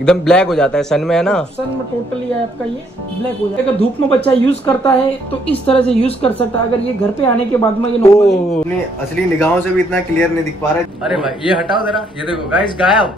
एकदम ब्लैक हो जाता है सन में है ना? सन में टोटली आपका ये ब्लैक हो जाएगा अगर धूप में बच्चा यूज़ करता है तो इस तरह से यूज़ कर सकता है। अगर ये घर पे आने के बाद में ये अपनी असली निगाहों से भी इतना क्लियर नहीं दिख पा रहा है। अरे भाई ये हटाओ जरा। ये देखो गाइस गायब।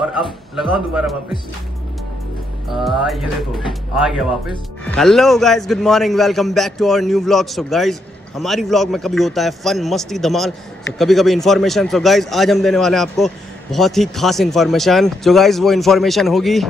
और अब लगाओ दोबारा वापस। आ, ये देखो आ गया वापस। Hello guys good morning welcome back to our new vlog so guys हमारी व्लॉग में कभी होता है फन मस्ती धमाल। तो कभी कभी इन्फॉर्मेशन सो गाइज़ आज हम देने वाले हैं आपको बहुत ही खास इन्फॉर्मेशन जो गाइज़ वो इन्फॉर्मेशन होगी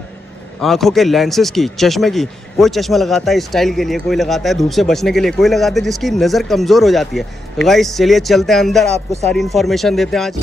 आँखों के लेंसेज की, चश्मे की। कोई चश्मा लगाता है स्टाइल के लिए, कोई लगाता है धूप से बचने के लिए, कोई लगाता है जिसकी नज़र कमज़ोर हो जाती है। तो गाइस चलिए चलते हैं अंदर, आपको सारी इन्फॉर्मेशन देते हैं आज।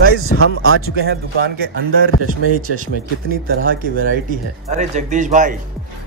गाइस हम आ चुके हैं दुकान के अंदर, चश्मे ही चश्मे। कितनी तरह की वैरायटी है। अरे जगदीश भाई,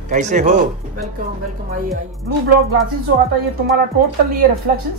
कैसे हो? वेलकम वेलकम आइए आइए। ब्लू ब्लॉक ग्लासेस जो आता है, ये तुम्हारा टोटल ये रिफ्लेक्शन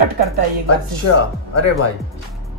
कट करता है ये glasses। अच्छा अरे भाई।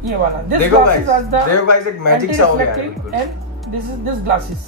ये वाला। दिस देखो guys, देखो guys, एक magic सा हो गया। And this is this glasses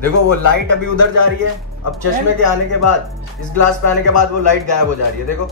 देखो वो लाइट अभी उधर जा रही है। अब चश्मे के आने के बाद इस ग्लास पे आने के बाद वो लाइट गायब हो जा रही है। देखो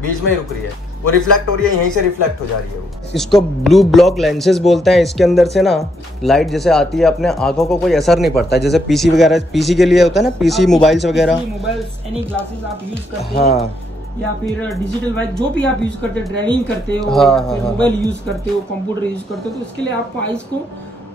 बीच में ही रुक रही है। वो रिफ्लेक्ट हो रही है यहीं से रिफ्लेक्ट हो जा रही है वो। इसको ब्लू ब्लॉक लेंसेज बोलते हैं। इसके अंदर से ना लाइट जैसे आती है अपने आँखों को कोई असर नहीं पड़ता। जैसे पीसी वगैरह पीसी के लिए होता है ना पीसी मोबाइल्स वगैरह। मोबाइल्स एनी ग्लासेस आप यूज़ करते हैं। हाँ। या फिर डिजिटल बाइक जो भी आप यूज़ करते हो ड्राइविंग करते हो हाँ, हाँ, हाँ। मोबाइल यूज़ करते हो कंप्यूटर यूज़ करते हो तो इसके लिए आपको आईज को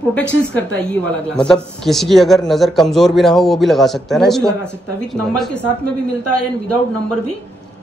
प्रोटेक्शन करता है ये वाला ग्लास मतलब किसी की अगर नज़र कमज़ोर भी ना हो वो भी लगा सकता है ना इसको? लगा सकता है। विद नंबर के साथ में भी मिलता है एंड विदाउट नंबर भी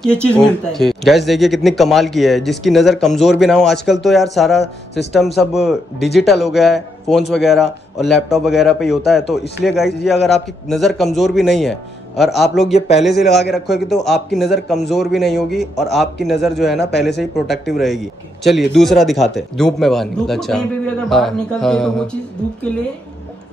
ये चीज़ मिलता है। गैस देखिए कितनी कमाल की है। जिसकी नज़र कमज़ोर भी ना हो आजकल तो यार सारा सिस्टम सब डिजिटल हो गया है फोन्स वगैरह और लैपटॉप वगैरह पे ही होता है। तो इसलिए गाइस ये अगर आपकी नज़र कमज़ोर भी नहीं है और आप लोग ये पहले से लगा के रखोगे तो आपकी नज़र कमज़ोर भी नहीं होगी और आपकी नज़र जो है ना पहले से ही प्रोटेक्टिव रहेगी। चलिए दूसरा दिखाते हैं। धूप में बाहर निकलता अच्छा कहीं भी अगर बाहर निकलते वो चीज़ धूप के लिए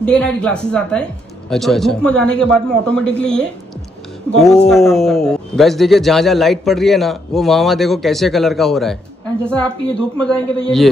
डे नाइट ग्लासेस आता है। अच्छा, तो अच्छा। धूप में जाने के बाद में ऑटोमेटिकली ये गैस देखिए जहाँ जहाँ लाइट पड़ रही है ना वो वहाँ वहाँ देखो कैसे कलर का हो रहा है। जैसा आप ये धूप में जाएँगे तो ये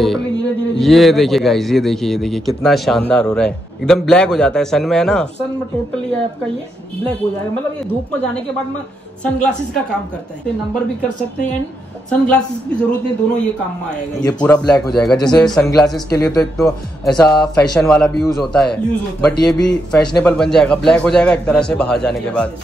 ये देखिए गाइस ये देखिए ये देखिए कितना शानदार हो रहा है। एकदम ब्लैक हो जाता है सन में है ना? सन में टोटली आपका ये ब्लैक हो जाएगा। मतलब ये धूप में जाने के बाद में सन ग्लासेस का काम करता है। नंबर भी कर सकते हैं एंड सन ग्लासेस की ज़रूरत नहीं दोनों ये काम में आएगा। ये पूरा ब्लैक हो जाएगा। जैसे सनग्लासेस के लिए तो एक तो ऐसा फ़ैशन वाला भी यूज़ होता है। यूज़ होता बट ये भी फैशनेबल बन जाएगा। ब्लैक हो जाएगा एक तरह से बाहर जाने के बाद.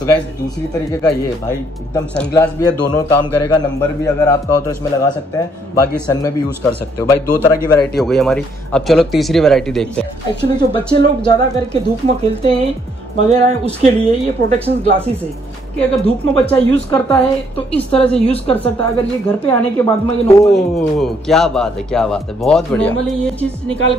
तो गैस दूसरी तरीके का ये भाई एकदम सनग्लास भी है दोनों काम करेगा। नंबर भी अगर आपका हो तो इसमें लगा सकते हैं। बाकी सन में भी यूज़ कर सकते हो। भाई दो तरह की वैरायटी हो गई हमारी। अब चलो तीसरी वैरायटी देखते हैं। एक्चुअली जो बच्चे लोग ज़्यादा करके धूप में खेलते हैं वगैरह है, उसके लिए ये प्रोटेक्शन ग्लासेस है कि अगर धूप में बच्चा यूज़ करता है तो इस तरह से यूज़ कर सकता है। अगर ये घर पे आने के बाद में ये ओ, क्या बात है क्या बात है बहुत बढ़िया। नॉर्मली ये चीज़ निकाल के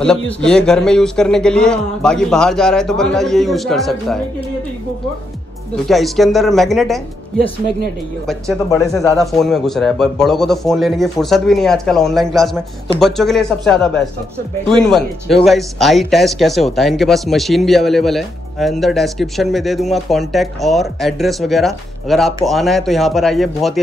मतलब यूज़ कर ये घर में यूज़ करने के लिए हाँ, बाकी बाहर जा रहा है तो बंदा ये यूज़ कर सकता है। के लिए तो क्या इसके अंदर मैग्नेट है? यस मैग्नेट है ये। बच्चे तो बड़े से ज़्यादा फ़ोन में घुस रहे हैं। बड़ों को तो फ़ोन लेने की फुर्सत भी नहीं है आजकल ऑनलाइन क्लास में। तो बच्चों के लिए सबसे ज़्यादा बेस्ट है। Two in one. देखो गाइस आई टेस्ट कैसे होता है? इनके पास मशीन भी अवेलेबल है। अंदर डिस्क्रिप्शन में दे दूँगा कांटेक्ट और एड्रेस वगैरह। अगर आपको आना है तो यहाँ पर आइए। बहुत ही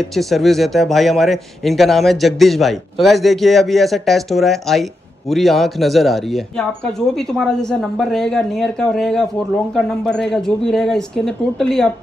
अच्छी सर्विस देते हैं भाई हमारे। इनका नाम है जगदीश भाई। तो गाइस देखिए अभी ऐसा टेस्ट हो रहा है। आई पूरी आँख नज़र आ रही है। या आपका जो भी तुम्हारा जैसा नंबर रहेगा नियर का रहेगा फोर लॉन्ग का नंबर रहेगा जो भी रहेगा इसके अंदर टोटली आप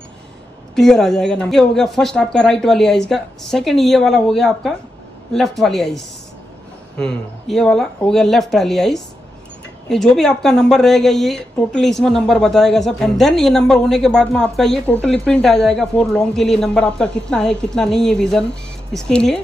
क्लियर आ जाएगा नंबर ये हो गया फ़र्स्ट आपका राइट वाली आइज़ का सेकंड ये वाला हो गया आपका लेफ़्ट वाली आइज़ हम्म। ये वाला हो गया लेफ़्ट वाली आइज़ ये जो भी आपका नंबर रहेगा ये टोटली इसमें नंबर बताएगा सब। एंड देन ये नंबर होने के बाद में आपका ये टोटली प्रिंट आ जाएगा फोर लॉन्ग के लिए नंबर आपका कितना है कितना नहीं है विजन इसके लिए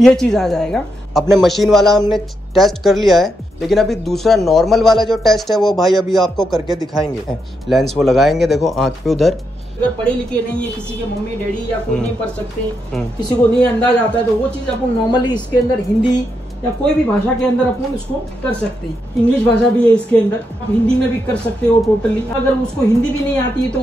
ये चीज़ आ जाएगा। अपने मशीन वाला हमने टेस्ट कर लिया है लेकिन अभी दूसरा नॉर्मल वाला जो टेस्ट है वो भाई अभी आपको करके दिखाएँगे। लेंस वो लगाएँगे देखो आँख पे उधर। अगर पढ़े लिखे नहीं है किसी के मम्मी डैडी या कोई नहीं पढ़ सकते किसी को नहीं अंदाज आता है तो वो चीज़ अपन नॉर्मली इसके अंदर हिंदी या कोई भी भाषा के अंदर अपन उसको कर सकते हैं। इंग्लिश भाषा भी है इसके अंदर। आप हिंदी में भी कर सकते हो टोटली अगर उसको हिंदी भी नहीं आती है तो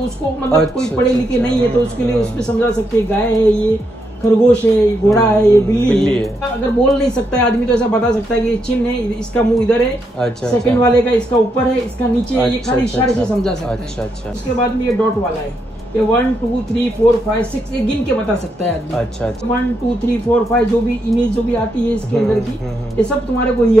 उसको मतलब अच्छा, कोई पढ़े अच्छा, लिखे नहीं है तो उसके लिए उसमें समझा सकते हैं गाय है ये खरगोश है ये घोड़ा है ये बिल्ली, बिल्ली है है। अगर बोल नहीं सकता है आदमी तो ऐसा बता सकता है कि ये चिन्ह है इसका मुँह इधर है अच्छा, सेकंड अच्छा। वाले का इसका ऊपर है इसका नीचे है ये अच्छा, खाली अच्छा, इशारे से अच्छा। समझा सकता अच्छा, है अच्छा। उसके बाद में ये डॉट वाला है ये one two three four five six ये गिन के बता सकता है आदमी। अच्छा अच्छा। One two three four five जो भी इमेज जो भी आती है इसके अंदर की ये सब तुम्हारे को ये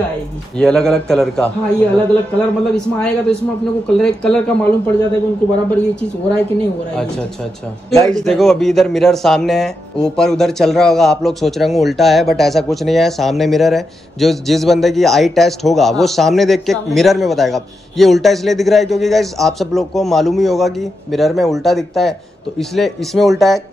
आएगी। ये अलग अलग कलर का। हाँ ये अलग अलग कलर मतलब इसमें आएगा तो इसमें अपने को कलर कलर का मालूम पड़ जाता है कि उनको बराबर ये चीज़ हो रहा है कि नहीं हो रहा है। अच्छा अच्छा अच्छा। गाइस देखो। अभी इधर मिरर सामने है ऊपर उधर चल रहा होगा आप लोग सोच रहे होंगे उल्टा है बट ऐसा कुछ नहीं है सामने मिरर है। जो जिस बंदे की आई टेस्ट होगा वो सामने देख के मिरर में बताएगा। ये उल्टा इसलिए दिख रहा है क्योंकि गाइस आप सब लोग को मालूम ही होगा कि मिरर में उल्टा दिखता है तो इसलिए इसमें उल्टा है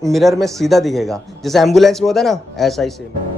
मिरर में सीधा दिखेगा। जैसे एंबुलेंस में होता है ना, ऐसा ही सेम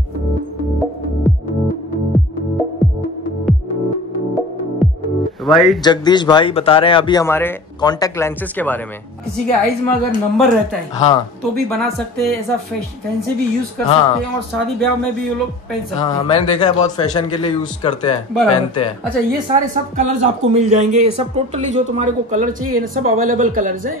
भाई जगदीश भाई बता रहे हैं अभी हमारे कॉन्टेक्ट लेंसेज के बारे में। किसी के आईज में अगर नंबर रहता है हाँ। तो भी बना सकते हैं ऐसा फैंसी भी यूज़ कर हाँ। सकते हैं और शादी ब्याह में भी ये लोग पहन सकते हाँ हैं। मैंने देखा है बहुत फ़ैशन के लिए यूज़ करते हैं पहनते हैं। अच्छा ये सारे सब कलर्स आपको मिल जाएँगे। ये सब टोटली जो तुम्हारे को कलर चाहिए ये सब अवेलेबल कलर्स है।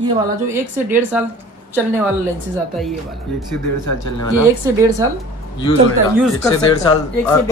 ये वाला जो एक से डेढ़ साल चलने वाला लेंसेज आता है ये वाला। एक से डेढ़ साल चलने ये एक से डेढ़ साल यूज़ चलता है, एक कर डेढ़ साल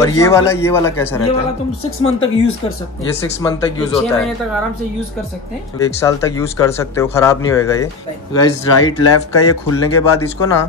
और ये वाला ये वाला कैसा ये वाला तुम सिक्स मंथ तक यूज़ कर सकते हैं। ये सिक्स मंथ तक यूज़ होता है। तक आराम से यूज़ कर सकते हैं। एक साल तक यूज़ कर सकते हो खराब नहीं होएगा ये। गाइस राइट लेफ़्ट का ये खुलने के बाद इसको ना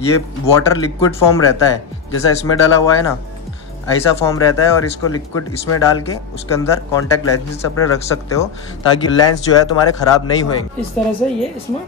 ये वाटर लिक्विड फॉर्म रहता है। जैसा इसमें डाला हुआ है ना ऐसा फॉर्म रहता है और इसको लिक्विड इसमें डाल के उसके अंदर कॉन्टेक्ट लेंसेज अपने रख सकते हो ताकि लेंस जो है तुम्हारे खराब नहीं होएँगे। इस तरह से ये इसमें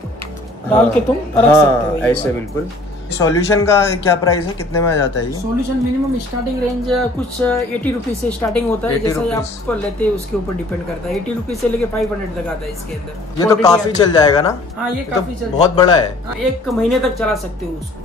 डाल के तुम रख सकते हो हाँ ऐसे बिल्कुल। सॉल्यूशन का क्या प्राइस है? कितने में आ जाता है ये? सॉल्यूशन मिनिमम स्टार्टिंग रेंज कुछ एटी रुपीज़ से स्टार्टिंग होता है जैसे। आप लेते हैं उसके ऊपर डिपेंड करता है। एटी रुपीज़ से लेके फाइव हंड्रेड तक आता है इसके अंदर। ये तो काफ़ी चल जाएगा ना? हाँ ये तो काफ़ी चल बहुत बड़ा है। हाँ, एक महीने तक चला सकते हो उसको।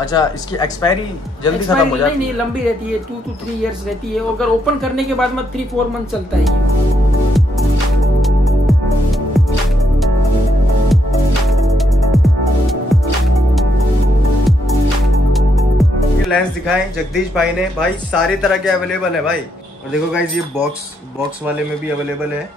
अच्छा इसकी एक्सपायरी जल्दी खत्म हो नहीं जाती नहीं लंबी रहती है टू टू थ्री इयर्स रहती है। अगर ओपन करने के बाद में थ्री फोर मंथ चलता है ये। लेंस दिखाए। जगदीश भाई ने। भाई सारे तरह के अवेलेबल है भाई। और देखो गाइज़ ये बॉक्स बॉक्स वाले में भी अवेलेबल है।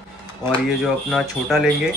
और ये जो अपना छोटा लेंगे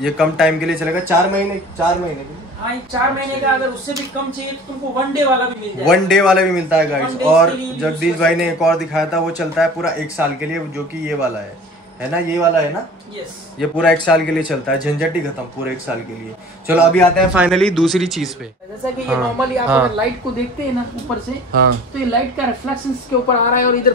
ये कम टाइम के लिए चलेगा। चार महीने चार महीने के हाँ चार महीने का अगर उससे भी कम चाहिए तो तुमको वन डे वाला भी मिल जाएगा। वन डे वाला भी मिलता है गाइस और जगदीश भाई ने एक और दिखाया था वो चलता है पूरा एक साल के लिए जो कि ये वाला है। है ना? ये वाला है ना? यस ये पूरा एक साल के लिए चलता है झंझट ही खत्म पूरे एक साल के लिए। चलो अभी आते हैं फाइनली दूसरी चीज़ पे। जैसा कि ये नॉर्मली आप हाँ। अगर लाइट को देखते हैं ना ऊपर से हाँ। तो ये लाइट का रिफ्लेक्शन के ऊपर आ रहा है और इधर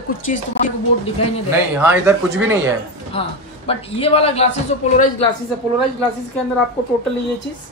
कुछ चीज़ तुम्हारे बोर्ड दिखाई नहीं दे रहा नहीं हाँ। इधर कुछ भी नहीं है। है। हाँ बट ये वाला ग्लासेस जो पोलराइज ग्लासेस है पोलराइज ग्लासेस के अंदर आपको टोटली ये चीज़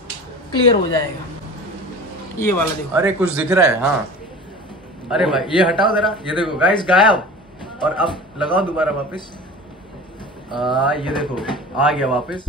क्लियर हो जाएगा। ये वाला देखो। अरे कुछ दिख रहा है हाँ। अरे भाई ये हटाओ जरा ये देखो गाइस गायब। और अब लगाओ दोबारा वापस। आ, ये देखो आ गया वापस।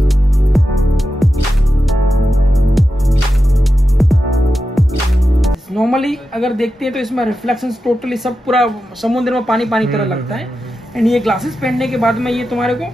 नॉर्मली अगर देखते हैं तो इसमें रिफ्लेक्शन टोटली सब पूरा समुद्र में पानी पानी तरह लगता है। एंड ये ग्लासेस पहनने के बाद में ये तुम्हारे को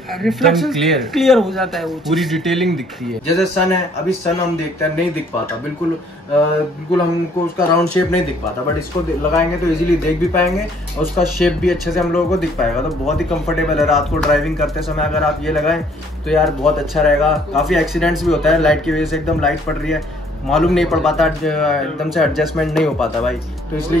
रिफ्लेक्शन clear। क्लियर हो जाता है वो पूरी डिटेलिंग दिखती है। जैसे सन है अभी सन हम देखते हैं नहीं दिख पाता। बिल्कुल बिल्कुल हमको उसका राउंड शेप नहीं दिख पाता। बट इसको लगाएँगे तो इजीली देख भी पाएँगे और उसका शेप भी अच्छे से हम लोगों को दिख पाएगा। तो बहुत ही कंफर्टेबल है। रात को ड्राइविंग करते समय अगर आप ये लगाएँ तो यार बहुत अच्छा रहेगा। काफ़ी एक्सीडेंट्स भी होता है। लाइट की वजह से एकदम लाइट पड़ रही है। मालूम नहीं पड़ पाता एकदम से एडजस्टमेंट नहीं हो पाता भाई। तो इसलिए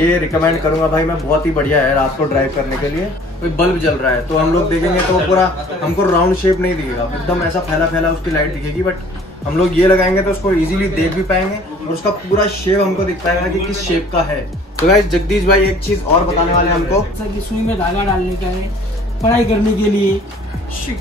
ये रिकमेंड करूँगा भाई मैं, बहुत ही बढ़िया है रात को ड्राइव करने के लिए। कोई बल्ब जल रहा है तो हम लोग देखेंगे तो पूरा, हमको राउंड शेप नहीं दिखेगा। एकदम ऐसा फैला फैला उसकी लाइट दिखेगी बट हम लोग ये लगाएँगे तो उसको इजीली देख भी पाएँगे और उसका पूरा शेप हमको दिख पाएगा कि किस शेप का है। तो गाइस जगदीश भाई एक चीज़ और बताने वाले हमको। सुई में धागा डालने का है। पढ़ाई करने के लिए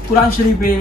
कुरान शरीफ है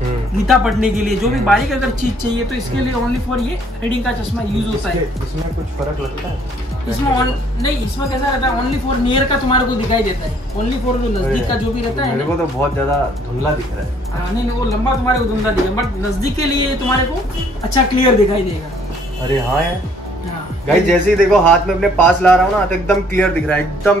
गीता पढ़ने के लिए जो भी बारीक अगर चीज़ चाहिए तो इसके लिए ओनली फॉर ये रीडिंग का चश्मा यूज़ होता है। इसमें कुछ फ़र्क लगता है? इसमें on- नहीं इसमें कैसा रहता है ओनली फॉर नियर का तुम्हारे को दिखाई देता है। ओनली फॉर जो नज़दीक का जो भी रहता है मेरे तो बहुत ज़्यादा धुंधला दिख रहा है। हाँ, नहीं नहीं वो लंबा तुम्हारे को धुंधला दिखेगा बट नज़दीक के लिए तुम्हारे को अच्छा क्लियर दिखाई देगा। अरे हाँ यार। हाँ। गाइस जैसे ही देखो हाथ में अपने पास ला रहा हूँ ना तो एकदम क्लियर दिख रहा है एकदम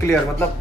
क्लियर मतलब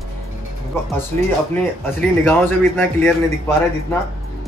मेरे को असली अपनी असली निगाहों से भी इतना क्लियर नहीं दिख पा रहा है जितना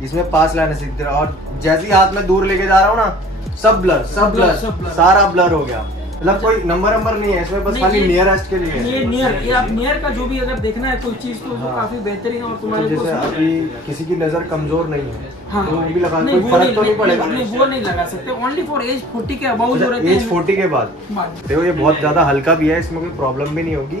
इसमें पास लाने से दिख रहा है और जैसे ही हाथ में दूर लेके जा रहा हूँ ना सब ब्लर सब ब्लर सब। सारा ब्लर हो गया मतलब कोई नंबर नंबर नहीं है इसमें बस खाली नियरेस्ट के लिए है। ये नियर ये आप नियर का जो भी अगर देखना है कोई चीज़ तो वो हाँ। काफ़ी बेहतरीन और तो तुम्हारे को जैसे अभी किसी की नज़र कमज़ोर नहीं है हाँ। तो वो भी लगा नहीं कोई फ़र्क तो नहीं पड़ेगा। नहीं वो नहीं लगा सकते। ओनली फॉर एज फोर्टी के अबाउ जो रहते हैं एज हैं। फोर्टी के बाद? बाद। देखो ये बहुत ज़्यादा हल्का भी है इसमें कोई प्रॉब्लम भी नहीं होगी।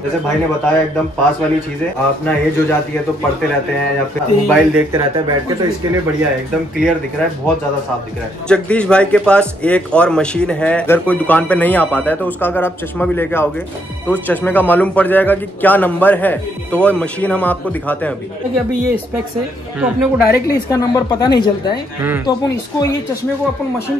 जैसे भाई ने बताया एकदम पास वाली चीज़ें अपना एज हो जाती है तो पढ़ते रहते हैं या फिर मोबाइल देखते रहते हैं बैठ के तो इसके लिए बढ़िया है एकदम क्लियर दिख रहा है बहुत ज़्यादा साफ़ दिख रहा है। जगदीश भाई के पास एक और मशीन है अगर कोई दुकान पे नहीं आ पाता है तो उसका अगर आप चश्मा भी लेके आओगे तो उस चश्मे का मालूम पड़ जाएगा कि क्या नंबर है तो वो मशीन हम आपको दिखाते हैं अभी। कि अभी ये स्पेक्स है तो अपने को डायरेक्टली इसका नंबर पता नहीं चलता है। हम्म। तो अपन इसको ये चश्मे को अपन मशीन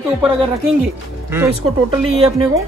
के ऊपर अगर रखेंगे हम्म। तो इसको टोटली ये अपने को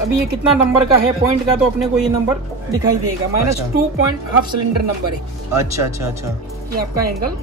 अभी ये कितना नंबर का है पॉइंट का तो अपने को ये नंबर दिखाई देगा। Minus two point half cylinder number है। अच्छा अच्छा अच्छा। ये आपका एंगल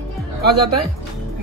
आ जाता है।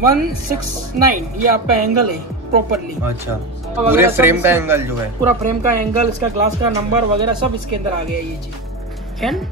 वन सिक्स नाइन ये आपका एंगल है। प्रॉपरली अच्छा। पूरे फ्रेम का एंगल जो है। पूरा फ्रेम का एंगल इसका ग्लास का नंबर वगैरह सब इसके अंदर आ गया ये चीज़। एंड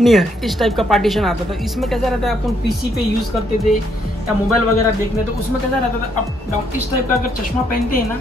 नियर इस टाइप का पार्टीशन आता था। इसमें कैसा रहता है अपन पीसी पे यूज़ करते थे या मोबाइल वगैरह देखने तो उसमें कैसा रहता था अप डाउन इस टाइप का अगर चश्मा पहनते हैं ना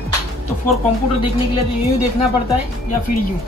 तो फॉर कंप्यूटर देखने के लिए तो यूँ देखना पड़ता है या फिर यूँ।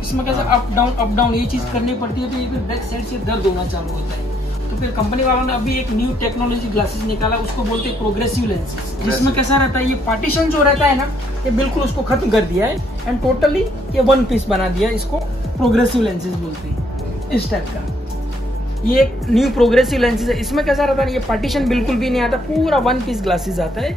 इसमें कैसा अप डाउन अप डाउन ये चीज़ करनी पड़ती है तो ये बैक साइड से दर्द होना चालू होता है। तो फिर कंपनी वालों ने अभी एक न्यू टेक्नोलॉजी ग्लासेस निकाला उसको बोलते हैं प्रोग्रेसिव लेंसेज जिसमें कैसा रहता है ये पार्टीशन जो रहता है ना ये बिल्कुल उसको खत्म कर दिया है एंड टोटली ये वन पीस बना दिया है इसको प्रोग्रेसिव लेंसेज बोलते हैं इस टाइप का। ये एक न्यू प्रोग्रेसिव लेंसेज है इसमें कैसा रहता है ये पार्टीशन बिल्कुल भी नहीं आता पूरा वन पीस ग्लासेस आता है।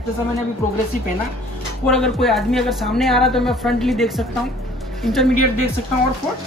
जैसा मैंने अभी प्रोग्रेसिव पहना और अगर कोई आदमी अगर सामने आ रहा है तो मैं फ्रंटली देख सकता हूँ इंटरमीडिएट देख सकता हूँ और फोर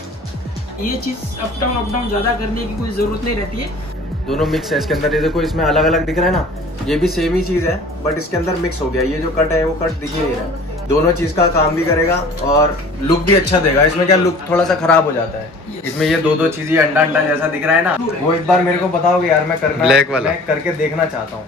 ये चीज़ अप डाउन अप डाउन ज़्यादा करने की कोई ज़रूरत नहीं रहती है। दोनों मिक्स है। इसके अंदर ये देखो इसमें अलग अलग दिख रहा है ना। ये भी सेम ही चीज़ है बट इसके अंदर मिक्स हो गया। ये जो कट है वो कट दिख ही नहीं रहा है। दोनों चीज़ का काम भी करेगा और लुक भी अच्छा देगा। इसमें क्या लुक थोड़ा सा खराब हो जाता है? इसमें ये दो दो चीज़ अंडा अंडा जैसा दिख रहा है ना। वो एक बार मेरे को बताओगे यार मैं करना Black वाला। मैं करके देखना चाहता हूँ।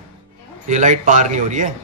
ये लाइट पार नहीं हो रही है।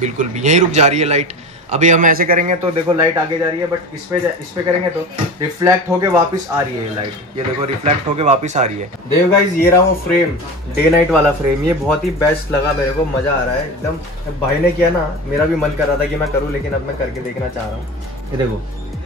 बिल्कुल भी। यहीं रुक जा रही है लाइट अभी हम ऐसे करेंगे तो देखो लाइट आगे जा रही है बट इस पे इस पे करेंगे तो रिफ्लेक्ट होके वापस आ रही है लाइट ये देखो रिफ्लेक्ट होके वापस आ रही है. देव गाइस ये रहा वो फ्रेम डे नाइट वाला फ्रेम ये बहुत ही बेस्ट लगा मेरे को, मज़ा आ रहा है एकदम. भाई ने किया ना, मेरा भी मन कर रहा था कि मैं करूँ, लेकिन अब मैं करके देखना चाह रहा हूँ. ये देखो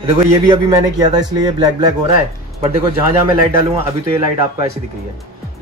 देखो, ये भी अभी मैंने किया था, इसलिए ये ब्लैक ब्लैक हो रहा है. बट देखो, जहाँ जहाँ मैं लाइट डालूँगा, अभी तो ये लाइट आपको ऐसी दिख रही है.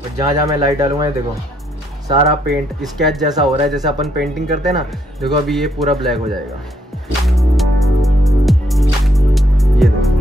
बट जहाँ जहाँ मैं लाइट डालूँगा, ये देखो, सारा पेंट स्केच जैसा हो रहा है, जैसे अपन पेंटिंग करते हैं ना, देखो अभी ये पूरा ब्लैक हो जाएगा. ये देखो।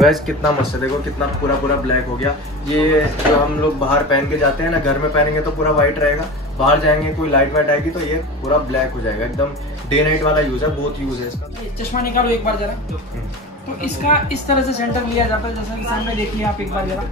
वैसे कितना मस्त है देखो कितना पूरा पूरा ब्लैक हो गया। ये जो हम लोग बाहर पहन के जाते हैं ना घर में पहनेंगे तो पूरा वाइट रहेगा। बाहर जाएँगे कोई लाइट वाइट आएगी तो ये पूरा ब्लैक हो जाएगा। एकदम डे नाइट वाला यूज़ है बहुत यूज़ है इसका। चश्मा निकालो एक बार जरा। तो इसका इस तरह से सेंटर लिया जाता है जैसा कि सामने देखिए आप एक बार जरा।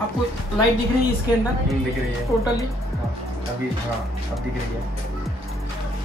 आपको लाइट दिख रही है इसके अंदर? हम्म, दिख रही है। टोटली हाँ, अभी हाँ अब दिख रही है।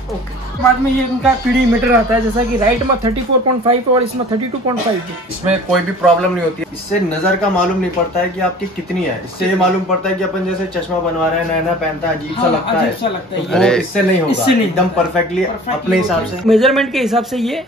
ओके बाद में ये इनका पीडी मीटर आता है जैसा कि राइट में 34.5 है और इसमें 32.5 है इसमें कोई भी प्रॉब्लम नहीं होती। है इससे नज़र का मालूम नहीं पड़ता है कि आपकी कितनी है। इससे ये मालूम पड़ता है कि अपन जैसे चश्मा बनवा रहे हैं नया नया पहनता है अजीब सा हाँ, लगता है। लगता है। तो अरे, इससे नहीं होगा। इससे नहीं। एकदम परफेक्टली अपने हिसाब से। मेज़रमेंट के हिसाब से ये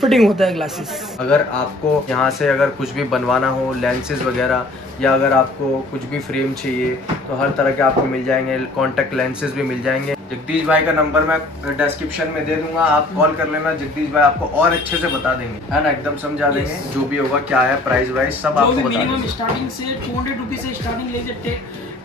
फिटिंग होता है ग्लासेस अगर आपको यहाँ से अगर कुछ भी बनवाना हो लेंसेज वगैरह या अगर आपको कुछ भी फ्रेम चाहिए तो हर तरह के आपको मिल जाएँगे कॉन्टेक्ट लेंसेज भी मिल जाएँगे। जगदीश भाई का नंबर मैं डिस्क्रिप्शन में दे दूँगा आप कॉल कर लेना जगदीश भाई आपको और अच्छे से बता देंगे। है ना एकदम समझा देंगे जो भी होगा क्या है प्राइस वाइज सब आपको बता देंगे। स्टार्टिंग से टू हंड्रेड रुपीज़ से स्टार्टिंग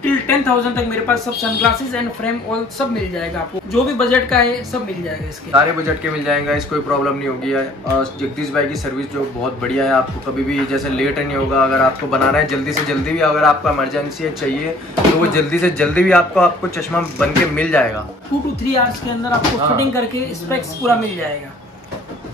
टिल टेन थाउज़ेंड तक मेरे पास सब सनग्लासेस एंड फ्रेम ऑल सब मिल जाएगा आपको। जो भी बजट का है सब मिल जाएगा इसके। सारे बजट के मिल जाएँगे इस कोई प्रॉब्लम नहीं होगी और जगदीश भाई की सर्विस जो बहुत बढ़िया है आपको कभी भी जैसे लेट नहीं होगा अगर आपको बनाना है जल्दी से जल्दी भी अगर आपको इमरजेंसी है चाहिए तो वो जल्दी से जल्दी भी आपको आपको चश्मा बन के मिल जाएगा। टू टू थ्री आवर्स के अंदर आपको हाँ। फिटिंग करके स्पेक्स पूरा मिल जाएगा।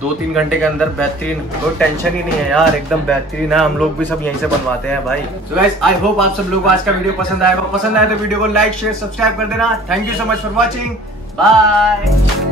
दो तीन घंटे के अंदर बेहतरीन, कोई टेंशन ही नहीं है यार, एकदम बेहतरीन है। हम लोग भी सब यहीं से बनवाते हैं भाई। तो गाइस आई होप आप सब लोग को आज का वीडियो पसंद आएगा पसंद आए तो वीडियो को लाइक शेयर सब्सक्राइब कर देना। Thank you so much for watching bye